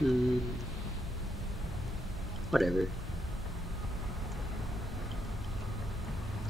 Hmm. Whatever.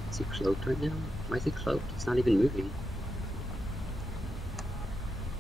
Is he cloaked right now? Why is he cloaked? He's not even moving.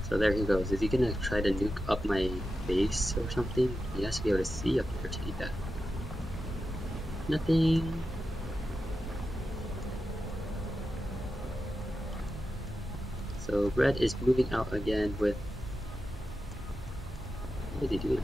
So there he goes. Is he gonna try to nuke up my base or something? He has to be able to see up there to do that. Nothing. So red is moving out again with what is he doing?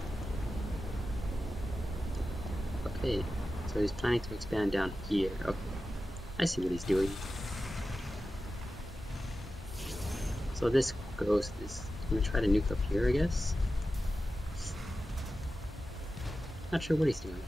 Okay, so he's planning to expand down here. Okay, I see what he's doing. So this ghost is gonna try to nuke up here, I guess. Not sure what he's doing.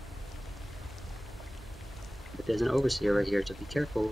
But there's an overseer right here, so be careful.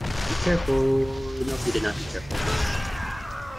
Be careful. No, he did not be careful.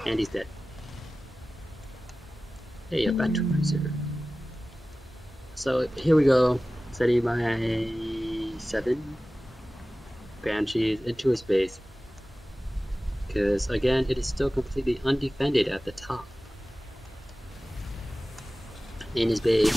And he's dead. Hey, a Battlecruiser. So here we go, setting my seven Banshees into his base. Because again, it is still completely undefended at the top. In his base,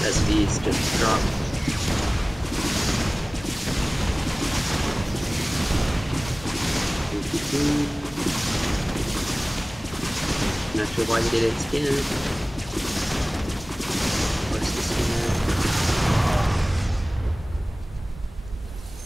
SVs just drop. Not sure why he scan. Where's the scanner?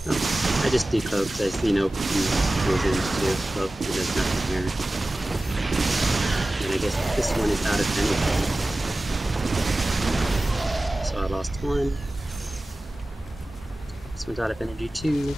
Oh, I just decloak because I see no goes into cloak because there's nothing here. And I guess this one is out of energy. So I lost one. This one's out of energy too.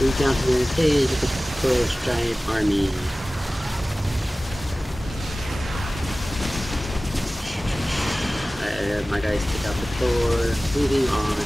Move down here. Hey, look at the push giant army. My guys take out the floor. Moving on.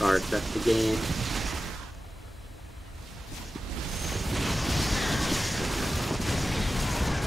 Guards left the game.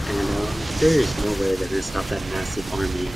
And uh, there is no way they're gonna stop that massive army.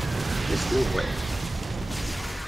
There's no way.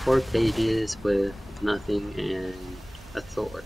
Four pages with nothing and a Thor.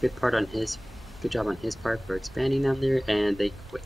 Good part on his, good job on his part for expanding down there, and they quit.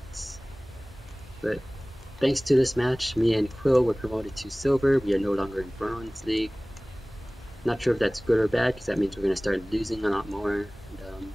But thanks to this match, me and Quill were promoted to silver. We are no longer in bronze league. Not sure if that's good or bad, because that means we're going to start losing a lot more. And, um,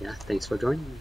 yeah, thanks for joining me.